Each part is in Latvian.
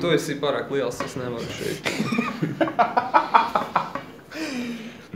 tu esi pārāk liels, es nevaru šeit.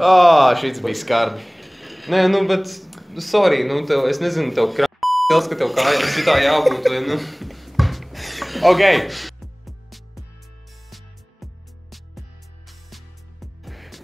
Ah, šis bija skarbi. Nē, nu, bet, nu, sorry, nu, tev, es nezinu, tev krāpjas, ka tev kājām šitā jābūt, vai, nu. Ok.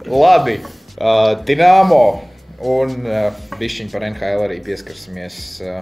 Labi. Uh, Dienāmo un uh, bišķiņ par NHL arī pieskarsimies. Uh,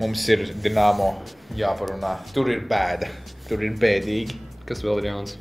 mums ir Dienāmo jāparunā. Tur ir bēda. Tur ir bēdīgi. Kas vēl ir jauns?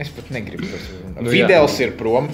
Es pat negribu to runāt. Nu. Vidēls ir prom.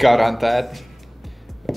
Garantēti.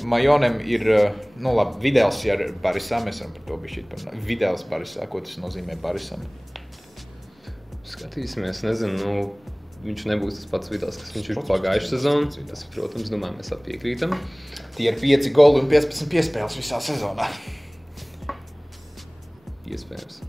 Majonam ir, uh, nu labi, Vidēls ir Barisā. Mēs varam par to bišķīt parunāt. Vidēls Barisā. Ko tas nozīmē Barisam? Skatīsimies, nezinu, nu, viņš nebūs tas pats vidās, kas viņš ir pats sezonā. Tas, protams, domāju, mēs ap piekrītam. Tie ir 5 goli un 15 piespēles visā sezonā. Iespējams.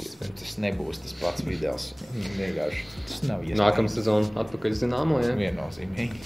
Iespējams. Tas nebūs tas pats videos. Vienkārši tas nav iespējams. Nākamā sezona atpakaļ zināmo, ja? Viennozīmīgi.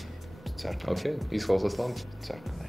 Ceru, ka, Ok, izklausās labi. ceru, ka.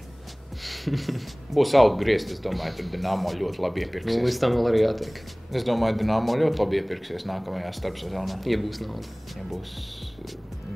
Būs auga griezt, es domāju, tur Dienāmo ļoti labi Nu, iepirksies. līdz tam vēl arī jātiek. Es domāju, Dienāmo ļoti labi iepirksies nākamajā starpsezonā. Ja būs nauda. Ja būs,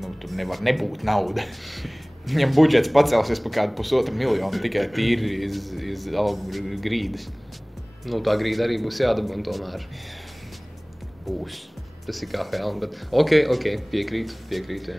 nu, tur nevar nebūt nauda. Viņam budžets pacelsies par kādu pusotru miljonu tikai tīri iz, iz algu grīdas. Nu, tā grīda arī būs jādabūna tomēr. Būs. Tas ir kā HL, bet ok, ok, piekrītu, piekrītu.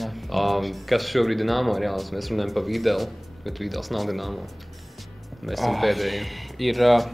Jā. Um, kas šobrīd ir Dānamā? Reāls? Mēs runājam par Videlu, bet Videls nav Dānamā. Mēs esam oh. pēdējie. ir uh,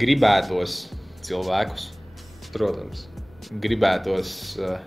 gribētos cilvēkus, Protams. gribētos uh,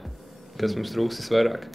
Kas mums trūks visvairāk?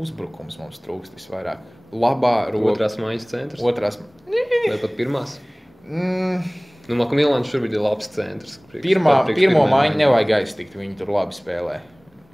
uzbrukums mums trūkst visvairāk. Labā roka, Otrās mājas centrs. otrās. Vai pat pirmās? Mm, Nu, Makamilāns šobrīd ir labs centrs. Priekš- pirmā, priekš pirmo maiņu nevajag aiztikt, viņi tur labi spēlē.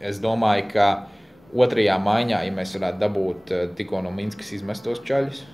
Es domāju, ka otrajā maiņā, ja mēs varētu dabūt uh, tikko no Minskas izmestos čaļus,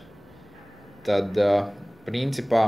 tad uh, principā,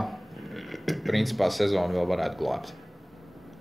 principā sezonu vēl varētu glābt.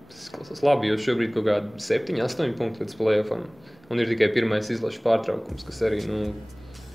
Tas izklausās labi, jo šobrīd kaut kādi 7, 8 punkti līdz playoffam. Un ir tikai pirmais izlaša pārtraukums, kas arī nu,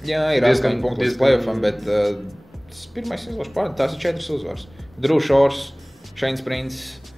Jā, ir Diezgan- 8 punkti līdz diezgan- playoffam, bet uh, tas pirmais izlaša pārāk. Tās ir četras uzvaras. Drūšors, Šeins Princis.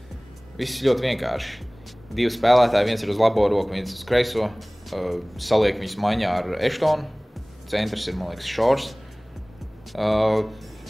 Viss ļoti vienkārši. Divi spēlētāji, viens ir uz labo roku, viens uz kreiso. Uh, saliek viņus maiņā ar Eštonu. Centrs ir, man liekas, Šors. Uh,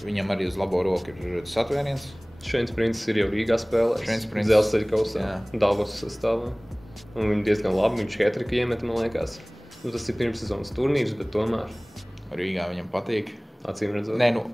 viņam arī uz labo roku ir satvēriens. Šeit princis ir jau Rīgā spēlējis. Šeins Princis. Dzelzceļa kausā, Jā. Davos sastāvā. Un viņi diezgan labi, viņš hetriku iemeta, man liekas. Nu, tas ir pirmssezonas turnīrs, bet tomēr, Rīgā viņam patīk. Acīm redzot, Nē, nu,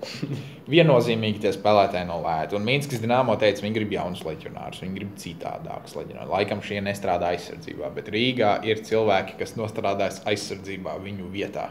viennozīmīgi tie spēlētāji nav lēti. Un Mīnskas dīnāmo teica, viņi grib jaunus leģionārus, viņi grib citādākus leģionārus. Laikam šie nestrādā aizsardzībā, bet Rīgā ir cilvēki, kas nostrādājas aizsardzībā viņu vietā.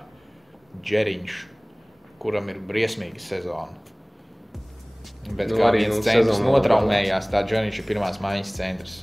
Džeriņš, kuram ir briesmīga sezona. Bet Nu, kā arī viens nu, centrs notraumējās, tā Džeriņš ir pirmās maiņas centrs.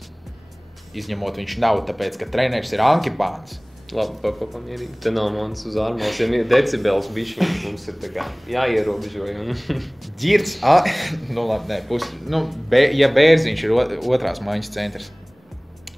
Izņemot viņš nav, tāpēc, ka treneris ir Ankipāns. Labi, papamierīgi. Te nav mans uz ārmās, ja ir decibels bišķiņ, mums ir tā kā jāierobežo. Un... Girts, a, nu, labi, nē, pus, nu, bē, ja Bērziņš ir otrās maiņas centrs,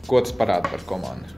ko tas parāda par komandu?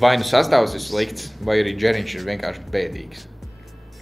Vai nu sastāvs ir slikts, vai arī Džeriņš ir vienkārši bēdīgs.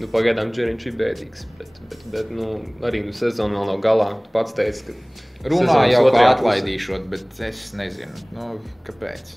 Nu, pagaidām Džeriņš ir bēdīgs, bet, bet, bet nu, arī nu, sezona vēl nav galā. Tu pats teici, ka Runā jau kā atlaidīšot, bet es nezinu, nu, kāpēc.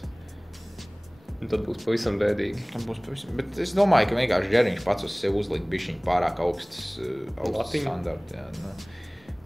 Tad būs pavisam bēdīgi. Tam būs pavisam. Bet es domāju, ka vienkārši Džeriņš pats uz sevi uzlika bišķiņu pārāk augstas, uh, augstas Latiņu. standarti. Jā, nu.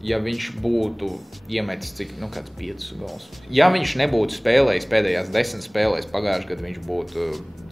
Ja viņš būtu iemetis cik, nu, kāds piecus gols. Ja viņš nebūtu spēlējis pēdējās desmit spēlēs pagājušajā gadā, viņš būtu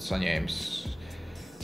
saņēmis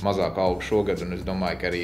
mazāk algu šogad, un es domāju, ka arī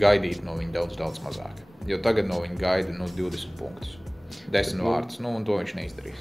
gaidīt no viņa daudz, daudz mazāk. Jo tagad no viņa gaida nu, 20 punktus, 10 Nu. vārdus, nu, un to viņš neizdarīs.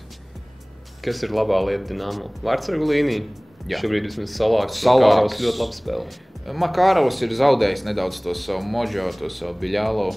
Kas ir labā lieta Dienāmo? Vārtsargu līnija. Jā. Šobrīd vismaz salāks. Salāks. Ļoti labi spēlē. Makārovs ir zaudējis nedaudz to savu mojo, to savu biļālo.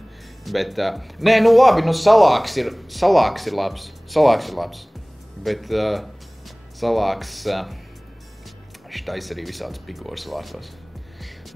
Bet, uh, nē, nu labi, nu salāks ir, salāks ir labs. Salāks ir labs. Bet uh, salāks uh, štais arī visādas figūras vārtos.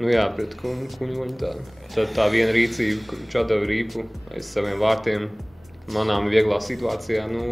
Nu jā, pret kuņoņu tā. Tā, tā viena rīcība, atdeva rīpu aiz saviem vārtiem, manām vieglā situācijā, nu,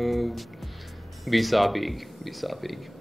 bija sāpīgi. Bija sāpīgi.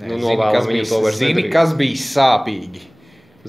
Nē, Nu, zini, kas bija, to vairs zini, nedarīt. kas bija sāpīgi.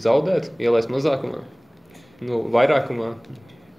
Zaudēt, ielaist mazākumā, nu, vairākumā.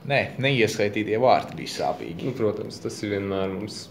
Nē, neieskaitītie vārti bija sāpīgi. Nu, protams, tas ir vienmēr mums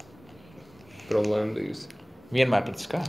problēma bijusi. Vienmēr pret kā.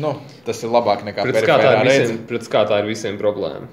Nu, tas ir labāk nekā Pret kā tā visiem, pret kā tā ir visiem problēma.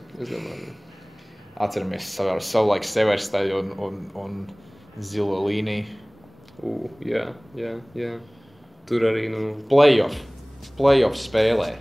Atceramies savu savulaik severstaļu un, un, un zilo līniju. U, jā, jā, jā. Tur arī, nu, Playoff. Playoff spēlē.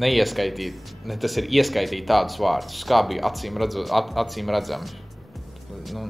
Neieskaitīt, ne, tas ir ieskaitīt tādus vārdus, kā bija acīm, redzu, at, acīm redzami. Nu,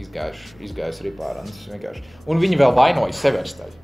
izgājuši, ripārāns vienkārši. Un viņi vēl vainoja severstaļu,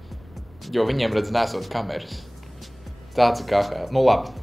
jo viņiem redz nesot kameras. Tāds ir kā kā. Nu labi.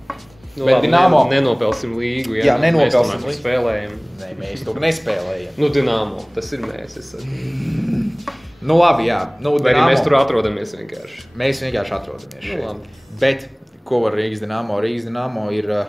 nu Bet labi, Dinamo- ne, nenopelsim līgu. Jā, nenopelsim mēs tomēr līgu. Spēlējam. Nē, mēs to nespēlējam. Nu, Dienāmo, tas ir mēs. Es saku. Nu labi, jā. Nu, Vai arī Dinamo- mēs tur atrodamies vienkārši? Mēs vienkārši atrodamies Nu, labi. Bet ko var Rīgas dīnāmo? Rīgas dīnāmo ir uh,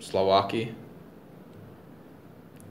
Slovākija,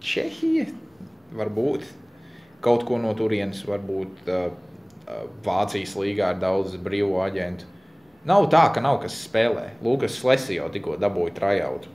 Čehija. Varbūt kaut ko no turienes, varbūt uh, uh, Vācijas līgā ir daudz brīvo aģentu. Nav tā, ka nav kas spēlē. Lukas Flesi jau tikko dabūja trajautu.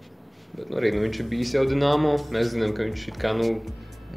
Bet, nu, arī, nu, viņš ir bijis jau Dienāmo. Mēs zinām, ka viņš ir kā, nu,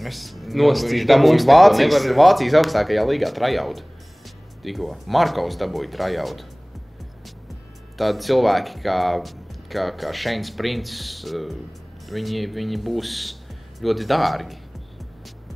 Es mums dabūja neko Vācijas, nevar- Vācijas augstākajā līgā trajautu. Tikko Markovs dabūja trajautu. Tādi cilvēki kā, kā, kā Šeins Princis, uh, viņi, viņi būs ļoti dārgi.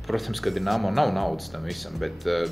Protams, ka Dienāmo nav naudas tam visam, bet uh,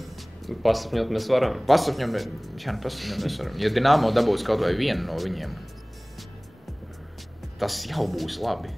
pasapņot mēs varam. pasapņot, jā, pasapņot mēs varam. Ja Dienāmo dabūs kaut vai vienu no viņiem, tas jau būs labi.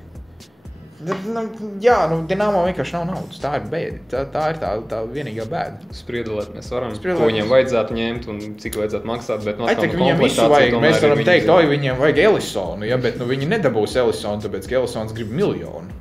Nu, jā, nu, Dienāmo vienkārši nav naudas. Tā ir bēda. Tā, tā ir tā, tā vienīgā bēda. Spriedulēt mēs varam. Spriedulēt Ko viņiem vajadzētu ņemt un cik vajadzētu maksāt. Bet, nu, Ai, tā, nu, viņiem visu vajag. Mēs varam teikt, oi, viņiem vajag Elisonu, ja, bet nu, viņi nedabūs Elisonu, tāpēc ka Elisons grib miljonu.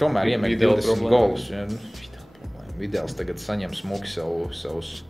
Tomēr iemet Vidēla 20 problēma. golus. Ja, nu. Vidēls tagad saņem smuki savu, savus,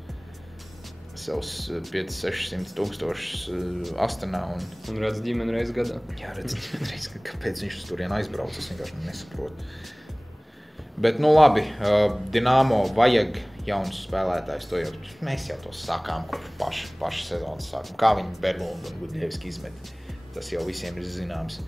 savus 500-600 tūkstošus uh, astanā. Un, Un redz ģimeni reizes gadā. jā, redz, redz, ka- kāpēc viņš turieni aizbrauc, es vienkārši nesaprotu. Bet, nu labi, uh, Dienāmo vajag jaunus spēlētājus. To jau, mēs jau to sākām kopš paša, paša sezonas sākuma. Kā viņi Berlūnu un Gudļevski izmet, tas jau visiem ir zināms.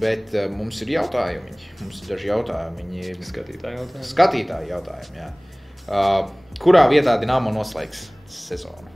Bet uh, mums ir jautājumi. Mums ir daži jautājumi. Viņi Skatītāji jautājumi. skatītāji jautājumi. Jā. Uh, kurā vietā Dienāmo noslēgs sezonu?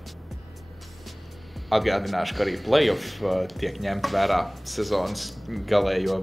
Atgādināšu, ka arī playoff uh, tiek ņemt vērā sezonas galējo,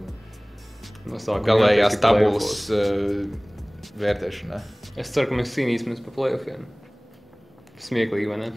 No galējās tabulas uh, vērtēšanā. Es ceru, ka mēs cīnīsimies par playoffiem. Smieklīgi, vai ne?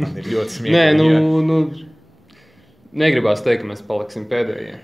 Man ir ļoti Nē, smieklīgi. nu, jā. nu, negribās teikt, ka mēs paliksim pēdējie.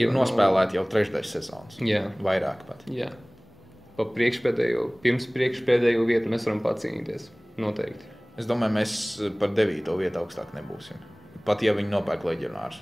ir nospēlēti jau trešdaļas sezonas. Jā. Vairāk pat. Jā. Pa priekšpēdējo, pirms priekšpēdējo vietu mēs varam pacīnīties. Noteikti. Es domāju, mēs par devīto vietu augstāk nebūsim. Pat ja viņi nopērk leģionārus.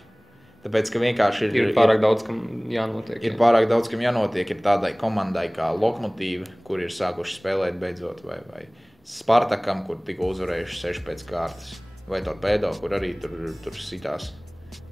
Tāpēc, ka vienkārši ir, Ir pārāk daudz, kam jānotiek. Ir jā. pārāk daudz, kam jānotiek. Ir tādai komandai kā Lokomotīva, kur ir sākuši spēlēt beidzot, vai, vai Spartakam, kur tikko uzvarējuši seši pēc kārtas, vai Torpedo, kur arī tur, tur sitās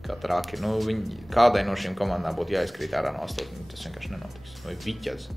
kā traki. Nu, viņi, kādai no šīm komandām būtu jāizkrīt ārā no astotnes, tas vienkārši nenotiks. Vai Viķas.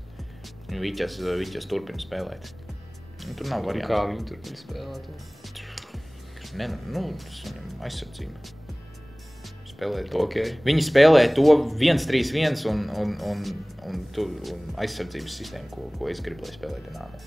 Viķas, Viķas turpina spēlēt. Nu, tur nav Un Kā variantu. viņi turpina spēlēt? Ne, nu, tas viņam aizsardzība. Spēlē to. Ok. Viņi spēlē to 1-3-1 un, un, un, un, tu, un aizsardzības sistēmu, ko, ko es gribu, lai spēlē Dienāmo.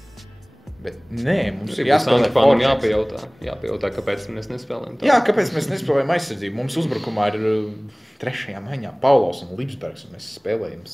Bet nē, mums ir jāspēlē forčeks. jāpajautā, jāpajautā, kāpēc mēs nespēlējam. tā. Jā, kāpēc mēs nespēlējam aizsardzību? Mums uzbrukumā ir uh, trešajā maiņā Paulos un Lipsbergs, un mēs spēlējam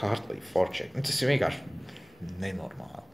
Hartley, Forček. Nu, tas ir vienkārši nenormāli.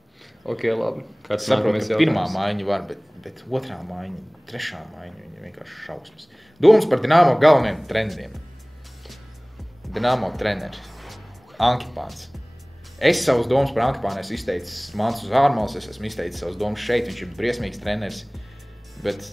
Ok, labi. Kāds Saprotu, nākamais ka pirmā maiņa var, bet, bet otrā maiņa, trešā maiņa viņa vienkārši šausmas. Domas par Dienāmo galvenajiem treneriem. Dienāmo treneri Ankipāns. Es savus domas par Ankipānu esmu izteicis Mans uz ārmals, es esmu izteicis savus domas šeit, viņš ir briesmīgs treneris. Bet,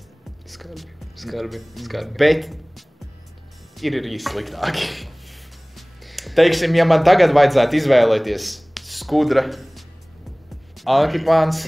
Skarbi, skarbi, skarbi. bet ir arī sliktāki. Teiksim, ja man tagad vajadzētu izvēlēties skudra, Ankipāns,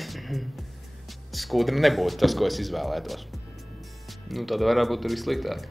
skudra nebūtu tas, ko es izvēlētos. Nu, tad varētu būt arī sliktāk.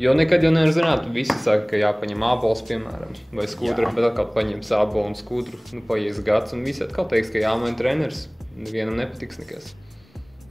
Jo nekad jau nevar zināt, visi saka, ka jāpaņem ābols, piemēram, vai skudra, Jā. bet atkal paņems ābolu un skudru. Nu, paies gads, un visi atkal teiks, ka jāmaina treneris. Nevienam nepatiks nekas.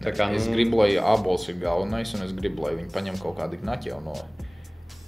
Tā kā, Es nu, gribu, lai abols ir galvenais, un es gribu, lai viņi paņem kaut kādu ignaķi no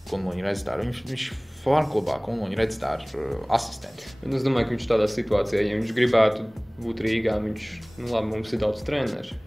kungu rezultātu. Viņš, viņš fanklubā, un viņi redz tā ar uh, asistentu. Un es domāju, ka viņš tādā situācijā, ja viņš gribētu būt Rīgā, viņš, nu labi, mums ir daudz treneru.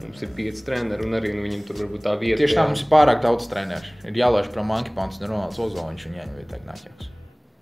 Mums ir pieci treneri, un arī nu, viņam tur varbūt tā vieta. Tieši tā mums ir pārāk daudz treneru. Ir jālaiž prom Ankepāns un Ronalds Ozoliņš un jāņem vietā Gnaķis.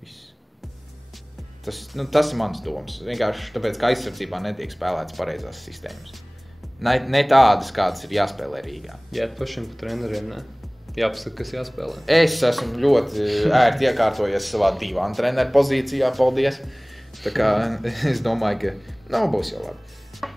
Viss. Tas, nu, tas ir mans domas. Vienkārši tāpēc, ka aizsardzībā netiek spēlētas pareizās sistēmas. Ne, ne tādas, kādas ir jāspēlē Rīgā. Jā, pašiem par treneriem. Ne? Jāpasaka, kas jāspēlē. Es esmu ļoti ērti iekārtojies savā divām treneru pozīcijā. Paldies! Tā kā es domāju, ka nav būs jau labi.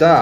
Tā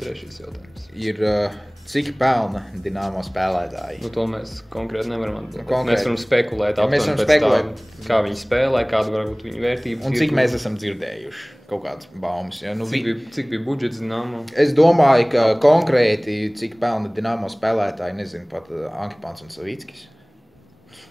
Trešais jautājums. ir. uh, Cik pelna dīnāmo spēlētāji? Nu, to mēs konkrēti nevaram atbildēt. Konkrēti. Mēs varam spekulēt, Ja mēs varam pēc tā, spekulēt. kā viņi spēlē, kāda var būt viņu vērtība. Un cik mēs esam dzirdējuši kaut kādas baumas? Ja? Nu, Cik vi... bija, cik bija budžets zināmā? Es domāju, ka konkrēti cik pelna dīnāmo spēlētāji, nezinu, pat uh, Ankepāns un Savickis.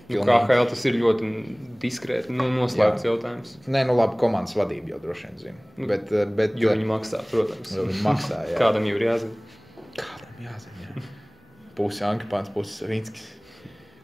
Nu, kā HL tas ir ļoti diskrēti, nu, noslēgts jautājums. Nē, nu labi, komandas vadība jau droši vien zina. Nu, Bet, uh, bet Jo uh, viņi maksā, protams. jo viņi maksā. Jā. Kādam jau ir jāzina. Kādam jāzina? Jā. Pusi Ankepāns, pusi Savickis.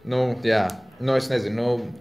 Nu, jā, nu es nezinu. Nu,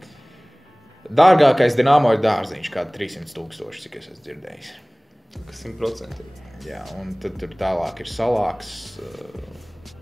dārgākais dīnāmo ir dārziņš, kāda 300 tūkstoši, cik es esmu dzirdējis. Kas simtprocentīgi. Jā, un tad tur tālāk ir salāks, uh,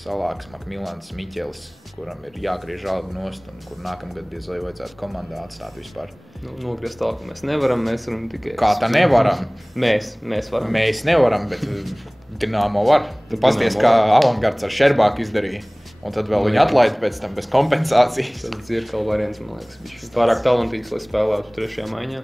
salāks Makmilans Miķels, kuram ir jāgriež alga nost un kur nākamgad diez vai vajadzētu komandā atstāt vispār. Nu, nogriezt tālāk mēs nevaram, mēs varam tikai. Kā tā nevaram? Mēs, mēs varam. Mēs nevaram, bet uh, Dināmo var. Tu pasties, kā avangards ar Šerbāku izdarīja. Un tad vēl Nu, viņi jā. atlaida pēc tam bez kompensācijas. Tas ir kā variants, man liekas. Viņš ir pārāk talantīgs, lai spēlētu trešajā maiņā.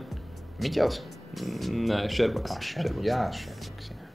Miķels? Nē, Šerbaks. Ah, Šerbaks. Jā, Šerbaks. Jā.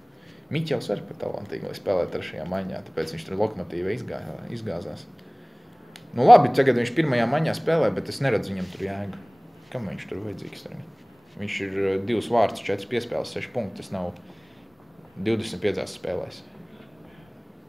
Miķels arī pat talantīgi, lai spēlētu trešajā maiņā, tāpēc viņš tur lokomotīvā izgā, izgāzās. Nu labi, tagad viņš pirmajā maiņā spēlē, bet es neredzu viņam tur jēgu. Kam viņš tur vajadzīgs? Tagad? Viņš ir uh, divas vārtus, četras piespēles, seši punkti. Tas nav 25 spēlēs.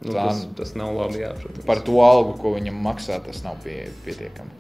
Nu, Tā- tas, tas nav labi, jā, protams. Par to algu, ko viņam maksā, tas nav pie, pietiekami.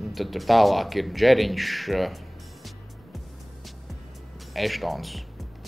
Un Tad tur tālāk ir Džeriņš, Eštons.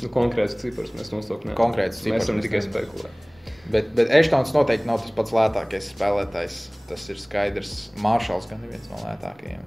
Nu, konkrēts cipars mēs nosaukt nevaram. Konkrēts cipars Mēs varam tikai spekulēt. Bet, bet Eštons noteikti nav tas pats lētākais spēlētājs. Tas ir skaidrs. Māršals gan ir viens no lētākajiem.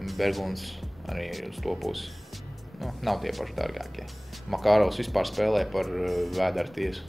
Un Berglunds arī ir uz to pusi. Nu, nav tie paši dārgākie. Makārovs vispār spēlē par uh, vēdera tiesu.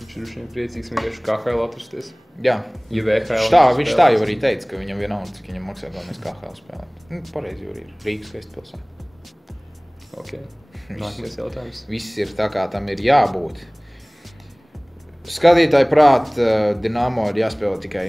Viņš ir vien priecīgs vienkārši kā HL atrasties. Jā, Ja VHL tā, viņš tā jau arī teica, ka viņam vienalga, cik viņam maksā, galvenais kā HL spēlēt. Nu, pareizi jau ir. Rīgas skaista pilsēta. Ok. Nākamais jautājums. Viss ir tā, kā tam ir jābūt. Skatītāji prātā, Dienāmo ir jāspēlē tikai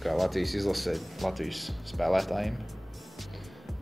kā Latvijas izlasē, Latvijas spēlētājiem.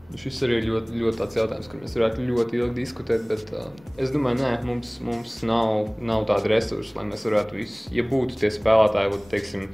Nu, Šis arī ir ļoti, ļoti tāds jautājums, kur mēs varētu ļoti ilgi diskutēt. Bet uh, es domāju, ka mums, mums nav, nav tāda resursa, lai mēs varētu visus. Ja būtu tie spēlētāji, vat, teiksim,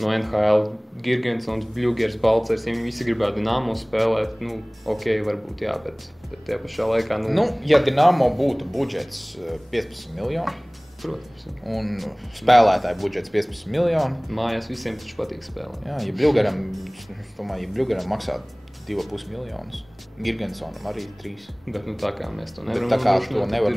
no NHL, Gigantsons, Bluegers, Balcers, ja viņi visi gribētu dināmo spēlēt, nu, ok, varbūt jā, bet, bet tajā pašā laikā, nu, Nu, ja Dienāmo būtu budžets uh, 15 miljoni protams, un spēlētāju budžets 15 miljoni, mājās visiem taču patīk spēlēt. jā, ja Bluegaram, es domāju, ja Bluegaram maksā 2,5 miljonus, Gigantsonam arī 3. Bet nu, tā kā mēs to nevaram tā kā nodrošināt, to nevar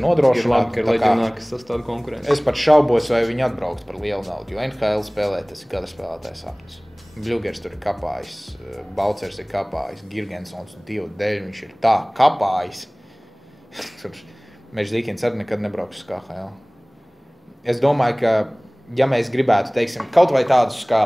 nodrošināt, Ir labi, ka ir kas sastāv konkurenci. Es pat šaubos, vai viņi atbrauks par lielu naudu, jo NHL spēlē tas ir katra spēlētāja sapnis. Bluegers tur ir kapājis, Balcers ir kapājis, Gigantsons divu dēļ viņš ir tā kapājis. Mēs Zīkins arī nekad nebrauks uz KHL. Es domāju, ka, ja mēs gribētu, teiksim, kaut vai tādus kā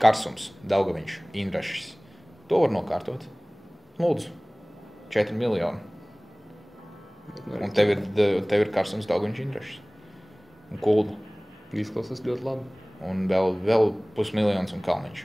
Karsums, Daugaviņš, Indrašs, to var nokārtot. Lūdzu, 4 miljoni. Nu, Un tev ir, tev ir Karsums, Daugaviņš, Indrašs un Kulda. Izklausās ļoti labi. un vēl, vēl pusmiljons un kalniņš.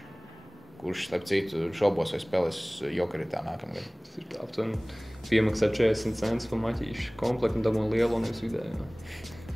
Kurš, starp citu, šaubos, vai spēlēs Jokeritā nākamgad. Tas ir aptuveni piemaksā 40 centus par maķīšu komplektu un dabūna lielo nevis vidējo.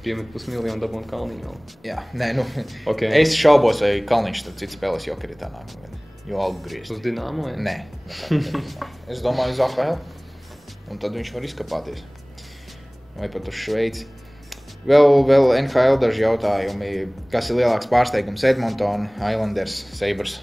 Piemet pusmiljonu dabūna kalniņu. Jā, nē, nu, Ok. es šaubos, vai kalniņš, starp citu, spēlēs Jokeritā nākamgad. Jo algu griezt. Uz dināmo? ja? Nē, nekā. es domāju, uz AHL. Un tad viņš var izkāpties. Vai pat uz Šveici. Vēl, vēl NHL daži jautājumi. Kas ir lielāks pārsteigums? Edmonton, Islanders, Sabres.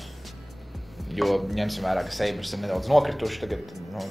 Jo ņemsim vērā, ka Sabres ir nedaudz nokrituši. Tagad, nu,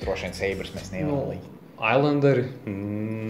droši vien Sabres mēs Nu, nevaram. Islanderi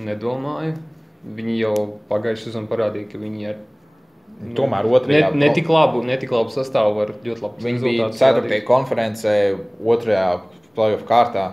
nedomāju. Viņi jau pagājušajā sezonā parādīja, ka viņi ar Tomēr ne, otrajā ne tik labu, ne tik labu sastāvu var ļoti labi Viņi bija 4. konferencē, 2. playoff kārtā.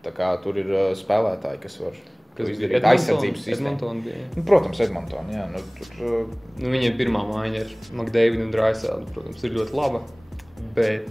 Tā kā tur ir uh, spēlētāji, kas var Kas bija izdarīt aizsardzības. Edmonton bija. Nu, protams, Edmontonā. Jā, nu, tur, uh, Nu, viņiem pirmā māja ar McDavidu un Draisālu, protams, ir ļoti laba. Bet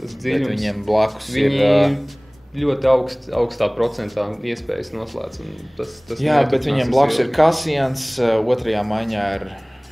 tas dziļums viņiem blakus Viņi ir. Uh, ļoti augst, augstā procentā iespējas noslēdz. un Tas, tas jā, bet viņiem blakus ir. Kasijans, uh, otrajā maiņā ir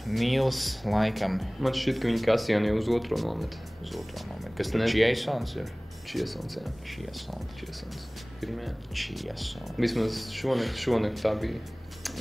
Nīls, laikam, Man šķiet, ka viņi Kasjāni jau uz otro nomet. uz otro momentu. Kas Ne. tur Čiesons ir? Čiesons, jā. Čiesons. Čiesons. Pirmajā. Čiesons. Vismaz šonakt, šonakt tā bija.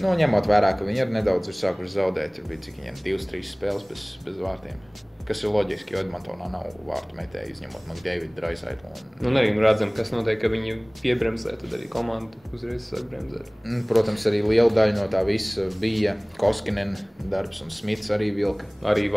Nu, ņemot vērā, ka viņi ir nedaudz ir sākuši zaudēt, tur bija cik viņiem divas, trīs spēles bez, bez vārtiem. Kas ir loģiski, jo Edmontonā nav vārtu metēji, izņemot McDavidu, Draisaitu. Nu, un arī redzam, kas notiek, ka viņi piebremzē, tad arī komanda uzreiz sāk bremzēt. Un, Protams, arī liela daļa no tā visa bija Koskinen darbs un Smits arī vilka. Arī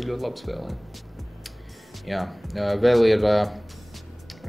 ir ļoti labi spēlē. Jā, vēl ir,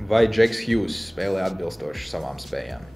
vai Džeks Hughes spēlē atbilstoši savām spējām.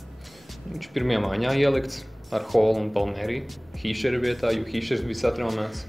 Viņš pirmajā mājā ielikts ar Holu un Palmēriju. Hišera vietā, jo Hišers bija satraumēts.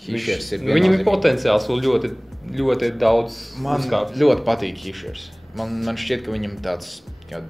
Hišers ir nu, viņam ir potenciāls vēl ļoti, ļoti daudz Man uzkāpt. ļoti patīk Hišers. Man, man šķiet, ka viņam tāds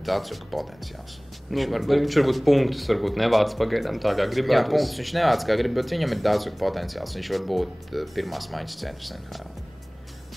tāds ir potenciāls. Nu, Viņš var var būt- viņš varbūt punktus varbūt nevāc pagaidām tā, kā Jā, gribētu. punkts viņš nevāc kā grib, bet viņam ir daudz potenciāls. Viņš var būt eh, pirmās maiņas centrs NHL.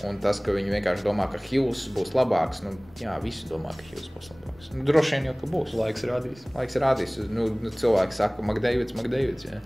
Un tas, ka viņi vienkārši domā, ka Hughes būs labāks, nu, jā, visi domā, ka Hughes būs labāks. Nu, droši vien jau, ka būs. Laiks rādīs. Laiks rādīs. Nu, nu, cilvēki saka, McDavids, McDavids. Jā.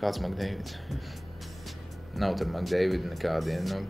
Kāds McDavids? Nav tur McDavids nekādiem. Nu,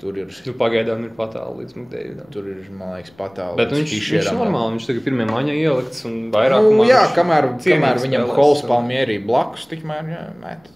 tur ir, Nu, pagaidām ir patālu līdz McDavidam. tur ir, man liekas, patāli. Bet viņš, viņš normāli, viņš tagad pirmajā maiņā ielikts un vairāk. Nu, jā, kamēr, kamēr viņam Hols spēlēs. Palmieri blakus, tikmēr jā, met,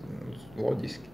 loģiski.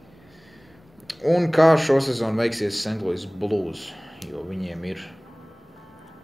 Un kā šo sezonu veiksies St. Louis Blues, jo viņiem ir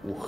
uh,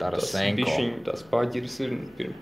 Tarasenko. bišķiņ, tas paģirs ir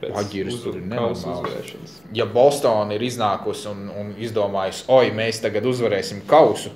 pēc Paģirs ir uzvarēšanas. Ja Bostonā ir iznākusi un, un izdomājusi, oi, mēs tagad uzvarēsim kausu,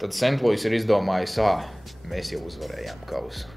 tad St. Louis ir izdomājis, ah, mēs jau uzvarējām kausu.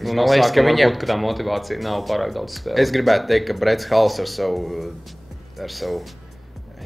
Nu, Man liekas, ka viņiem būt, ka tā motivācija nav pārāk daudz spēlēt. Es gribētu teikt, ka Brits Hals ar savu, ar savu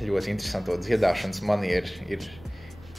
ļoti interesantu dziedāšanas manieru ir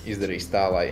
izdarījis tā, lai,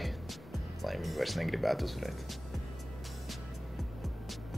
lai viņi vairs negribētu uzvarēt.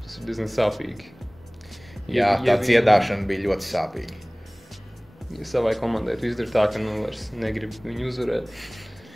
Tas ir diezgan sāpīgi. Jā, tā viņi- dziedāšana bija ļoti sāpīga. Ja savai komandai tu izdari tā, ka nu, vairs negribi viņu uzvarēt.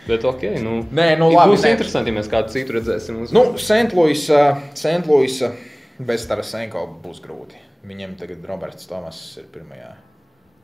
Bet ok, nu, Nē, nu ja labi, būs nē. interesanti, ja mēs kādu citu redzēsim. Uz... Nu, Sentlūisa Sentlūisa bez Tarasenko būs grūti. Viņam tagad Roberts Tomas ir pirmajā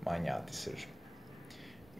maiņā. Tas ir.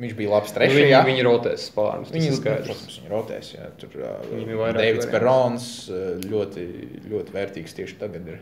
Viņš bija labs nu, trešajā. viņi, viņi rotēs spārnus. Viņi, nu, protams, viņi rotēs. Jā, tur Viņiem ir vairāk Davids. Perons uh, ļoti, ļoti vērtīgs tieši tagad. Ir.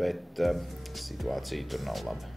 Bet uh, situācija tur nav laba.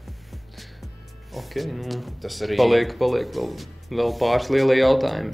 Okay, nu, Tas arī paliek, paliek vēl, vēl pāris lielie jautājumi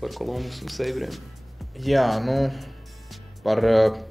par Kolumbus un Seibriem. Jā, nu, par. uh,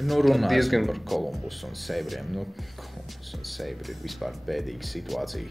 Nu, runājot diezgan- par Kolumbusu un Seibriem. Nu, Kolumbus un Seibri ir vispār bēdīga situācija.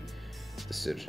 Tas ir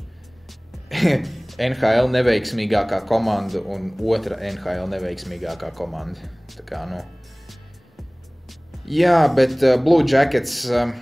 NHL neveiksmīgākā komanda un otra NHL neveiksmīgākā komanda. Tā kā, nu, jā, bet uh, Blue Jackets. Uh,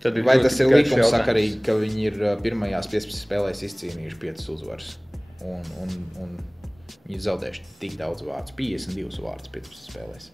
Tad Vai tas ir likumsakarīgi, ka viņi ir uh, pirmajās 15 spēlēs izcīnījuši 5 uzvaras? Un, un, un viņi zaudējuši tik daudz vārdus, 52 vārdus 15 spēlēs.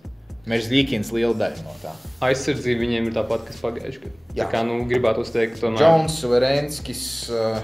Mēs Līkins liela daļa no tā. Aizsardzība viņiem ir tāpat, kas pagājušajā gadā. Tā kā nu, gribētu uzteikt, ka tomēr Džons, Verenskis, uh,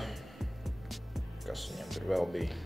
kas viņam tur vēl bija?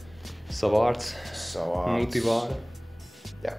savārds, Savā multivāra. Jā.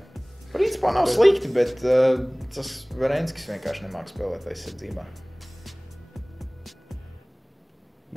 Principā nav slikti, bet uh, tas Verenskis vienkārši nemāks spēlēt aizsardzībā.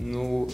Nu,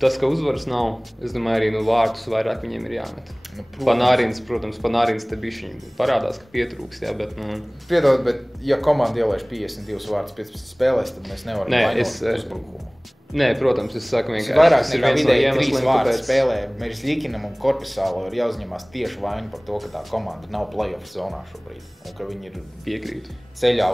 tas, ka uzvaras nav, es domāju, arī nu, vārtus vairāk viņiem ir jāmet. Nu, Panārins, protams, Panārins te bija viņa parādās, ka pietrūks, jā, bet nu, Piedod, bet ja komanda ielaiž 52 vārdus 15 spēlēs, tad mēs nevaram Nē, es, eh, uzbrukumu. Nē, protams, es saku, vienkārši ir vairāk tas ir viens no vidēji trīs iemesliem, vārdu kāpēc spēlē. Mēs Līkinam un Korpusālu ir jāuzņemās tieši vaina par to, ka tā komanda nav playoff zonā šobrīd. Un ka viņi ir piekrīt. ceļā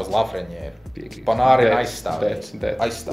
uz Lafreņiem. piekrīt. Panāri bet Aizstāvēs.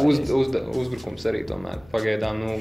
Uz, uz, uzbrukums arī tomēr pagaidām nu,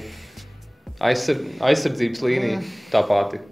aizsar, aizsardzības līnija tā pati.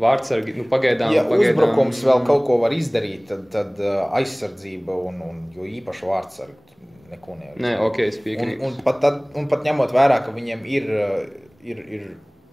Vārdsargi, nu, pagaidām, Ja pagaidām uzbrukums vēl kaut ko var izdarīt, tad, tad uh, aizsardzība un, un jo īpaši vārdsargi neko nevar. Nē, ok, es Un, piekrītu. un, pat tad, un pat ņemot vērā, ka viņiem ir, uh, ir, ir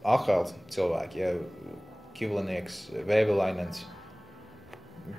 ahāls cilvēki, ja Kivlinieks, Vēvilainens,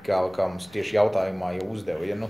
kā, kā mums tieši jautājumā jau uzdeva. Ja, nu,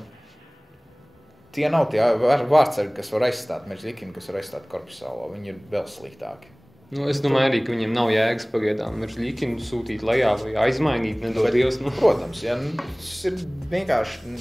tie nav tie vār- vārdsargi, kas var aizstāt Meržikinu, kas var aizstāt Korpusālo. Viņi ir vēl sliktāki. Nu, es domāju, arī, ka viņiem nav jēgas pagaidām ar līķinu sūtīt lejā vai aizmainīt. Dievs, nu, Protams, ja, nu, tas ir vienkārši. nu,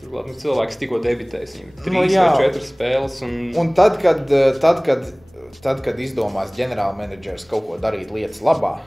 turklāt nu, cilvēks tikko debitējis. Viņam ir Nu, trīs jā. vai četras spēles. Un... Un tad, kad, tad, kad, tad, kad izdomās ģenerālmenedžers kaut ko darīt lietas labā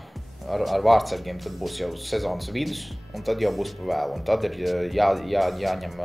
ar, ar vārdsargiem, tad būs jau sezonas vidus, un tad jau būs pa vēlu. Un tad ir jā, jā, jāņem,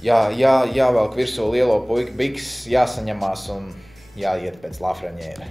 jā, jā, jāvelk virsū lielo puiku biks, jāsaņemās un jāiet pēc lafreņēra.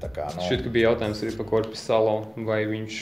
Tā kā Šķiet, ka bija jautājums arī par korpusu salo, vai viņš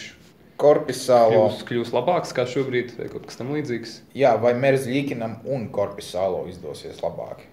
Korpisālo, kļūs, kļūs labāks kā šobrīd, vai kaut kas tam līdzīgs. jā, vai Merzļīkinam un Korpisālo izdosies labāk.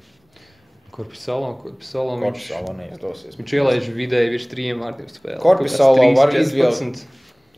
Korpusu salo, korpusu salo. Viņš, neizdosies. viņš ielaiž vidēji virs trījiem vārtiem spēlē. Kāds var 3, izvilkt. 14.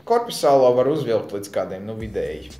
Korpusālo var uzvilkt līdz kādiem nu, vidēji,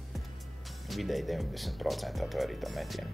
vidēji 90% atvērtā metienam.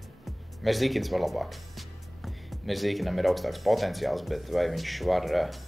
Mēs zīkins var labāk. Mēs zīkinam ir augstāks potenciāls, bet vai viņš var uh,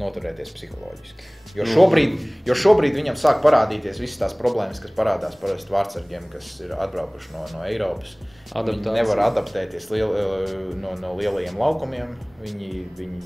noturēties psiholoģiski? Jo Nu. šobrīd, jo šobrīd viņam sāk parādīties visas tās problēmas, kas parādās parasti vārdsargiem, kas ir atbraukuši no, no Eiropas. Viņi Adaptācija. nevar adaptēties liel, eh, no, no lielajiem laukumiem. Viņi, viņi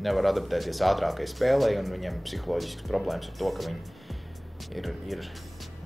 nevar adaptēties ātrākai spēlei, un viņiem ir psiholoģiskas problēmas ar to, ka viņi ir, ir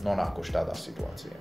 nonākuši tādā situācijā.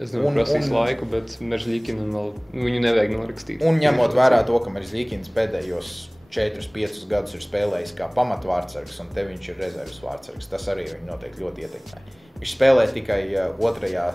Es domāju, ka prasīs un- laiku, bet Meržģīkinam vēl nu, viņu nevajag norakstīt. Un ņemot vērā to, ka Meržģīkins pēdējos 4-5 gadus ir spēlējis kā pamatvārdsargs, un te viņš ir rezerves vārdsargs, tas arī viņu noteikti ļoti ietekmē. Viņš spēlē tikai otrajā,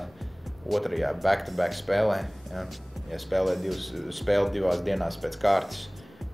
otrajā back-to-back spēlē. Ja, ja spēlē divas, spēle divās dienās pēc kārtas,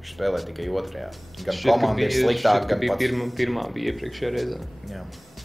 viņš spēlē tikai otrajā. Gan Šķiet, komanda ir bija- sliktāka, šķiet, ka gan bija pats. pirma, pirmā bija iepriekšējā reizē. Jā.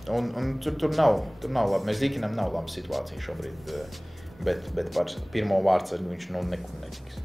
Un, un tur, tur nav, tur nav labi. Mēs zīkinām, nav laba situācija šobrīd. eh, Bet, bet par pirmo vārdu viņš nu, nekur netiks.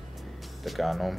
Tā kā, nu,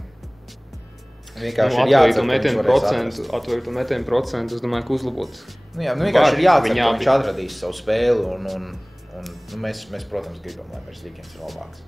vienkārši Nu, jāatcer, metienu procentu, atvērtu metienu procentu, es domāju, ka uzlabot. Nu, jā, nu, vienkārši var, ir jāatcer, ka viņš atradīs savu spēli. Un, un, un, nu, mēs, mēs, protams, gribam, lai mēs zīkins ir labāks.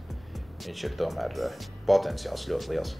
Viņš ir tomēr uh, potenciāls ļoti liels.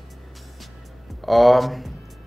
Um,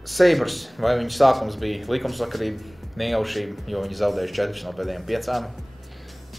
Sabres, vai viņa sākums bija likumsakarība, nejaušība, jo viņi zaudējuši 4 no pēdējiem 5.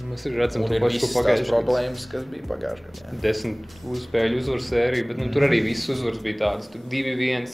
Mēs arī redzam, Un to ir visas pagājušajā gadā. problēmas, kas bija pagājušajā gadā. Desmit uzspēļu uzvaru sēriju, bet nu, tur arī viss uzvaras bija tādas. Tur 2-1,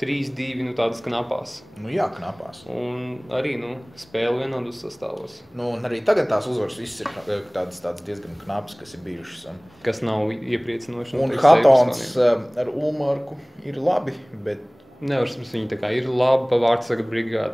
3-2, nu tādas knapās. Nu, jā, knapās. Un arī nu, spēle vienādos sastāvos, Nu, arī tagad tās uzvaras visas ir eh, tādas, tādas diezgan knapas, kas ir bijušas. Un, kas nav iepriecinoši. un Hatons eh, ar Ulmarku ir labi, bet Nevar saprast, viņi ir labi pa vārdsarga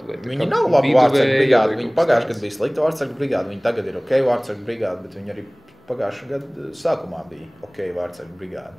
tā viņi nav labi vai brigāde. Viņi pagājušajā gadā bija slikta vārdsargu brigāde, viņi tagad ir ok vārdsargu brigāde, bet viņi arī pagājušajā gadā sākumā bija ok vārdsargu brigāde.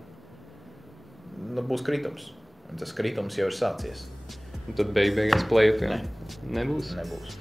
Nu, būs kritums. Un tas kritums jau ir sācies. Un tad beig beigās plēsoņiem Ne. nebūs. Nebūs.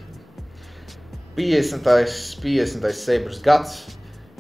50. 50. sebras gads,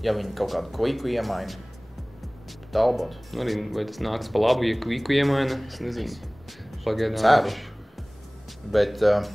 ja viņi kaut kādu kviku iemaina, talbot. Nu, Arī, vai tas nāks pa labu, ja kviku iemaina? Es nezinu. Pagaidām. Ceru. Bet uh,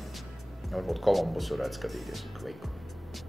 varbūt Kolumbus varētu skatīties uz kviku.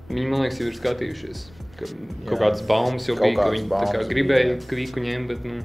Viņi, man liekas, jau ir skatījušies. Ka kaut kādas baumas jau bija, ka viņi tā kā baumas gribēja bija, kviku ņemt, bet nu,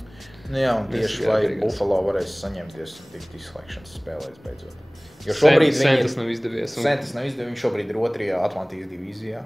Nu, jā, tieši lai. Buffalo varēs saņemties un tikt izslēgšanas spēlēs beidzot. Jo šobrīd sen viņi tas nav izdevies. Un, Sen tas nav izdevies. Viņi šobrīd ir otrajā Atlantijas divīzijā.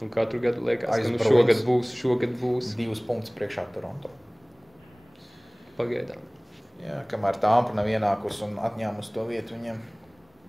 un katru gadu liekas, ka nu, šogad būs, šogad būs. Divus punktus priekšā Toronto. Pagaidām. Jā, kamēr Tāmpa nav ienākusi un atņēmusi to vietu viņiem.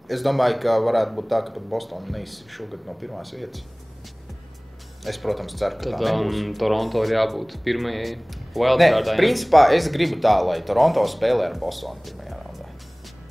Es domāju, ka varētu būt tā, ka pat Bostonā neizsīs šogad no pirmās vietas. Es, protams, ceru, ka Tad tā nebūs. um, Toronto ir jābūt pirmajai wildcardai. principā es gribu tā, lai Toronto spēlē ar Bostonu pirmajā raundā.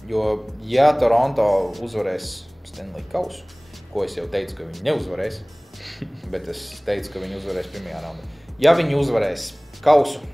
Jo, ja Toronto uzvarēs Stanley Kausu, ko es jau teicu, ka viņi neuzvarēs, bet es teicu, ka viņi uzvarēs pirmajā raundā. Ja viņi uzvarēs Kausu,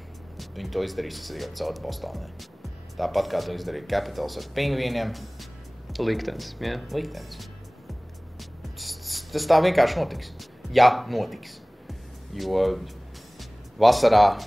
viņi to izdarīs jau caur Bostonai. Tāpat kā to izdarīja Capitals ar Pingvīniem, Liktenis. Jā. liktenis. Tas, tā vienkārši notiks. Ja notiks. Jo vasarā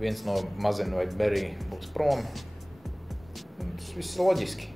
viens no maziem vai berī būs prom. Tas viss ir loģiski.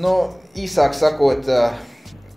Nu, īsāk sakot, ā,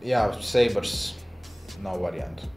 jā, Sabres nav variantu.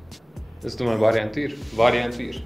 Es domāju, varianti ir. Varianti ir.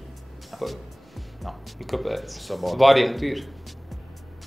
Nav. Nu, Kāpēc? Sobotka. Varianti ir.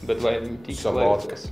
Bet vai viņi tik Sobotka. slēpjas?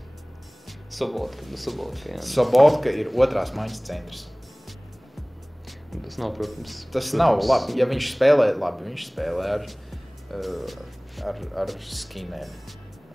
Sobotka, nu Sobotka, jā. Sobotka ir otrās maiņas centrs. Tas nav, protams. Tas protams, nav labi. Ja viņš spēlē labi, viņš spēlē ar, uh, ar, ar skinēm.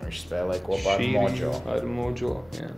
Viņš spēlē kopā Šīri ar Mojo. Ar Mojo, jā.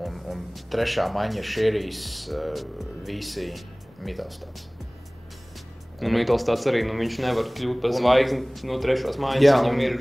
Un, un trešā maiņa ir Šerijas uh, visi Mittelstāts. Nu, Mītels tāds arī, nu, viņš nevar kļūt par zvaigzni no trešās mājas. Jā, Viņam ir,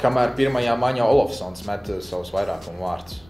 Kamēr pirmajā maiņā Olofsons met uh, savus vairākumu vārdus.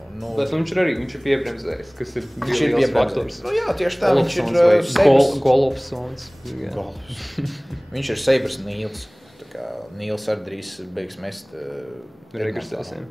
Un, Nu, bet viņš ir arī, viņš ir piebremzējis, kas ir viņš ir piebremzējis. Nu, jā, tieši tā. Viņš ir Olofsons vai Gol, Golofsons. jā. Golfs. viņš ir Seibers Nīls. Tā kā Nīls arī drīz beigs mest. Uh, Regresēsim.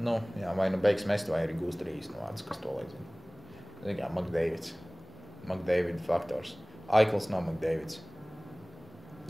Nu, jā, vai nu beigs mest, vai arī gūs trīs no vārdus, kas to līdzi. Zini, kā McDavids. McDavid faktors. Aikls nav McDavids.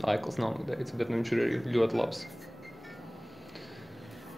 Aikls nav teicis, bet nu, viņš ir arī ļoti labs.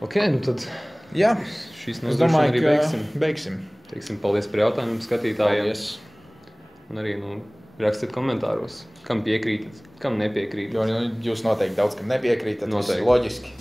Ok, nu tad Jā, šīs es nodaļas domāju, arī beigsim. beigsim. Teiksim, paldies par jautājumiem skatītājiem. Paldies. Un arī nu, rakstiet komentāros, kam piekrītat, kam nepiekrītat. Jo nu, jūs noteikti daudz kam nepiekrītat. Tas Noteikti. ir loģiski.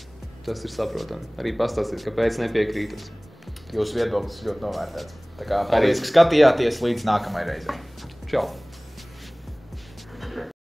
Tas ir saprotami. Arī pastāstiet, kāpēc nepiekrītat. Jūsu viedoklis ļoti novērtēts. Tā kā paldies, ka skatījāties līdz nākamajai reizei. Čau!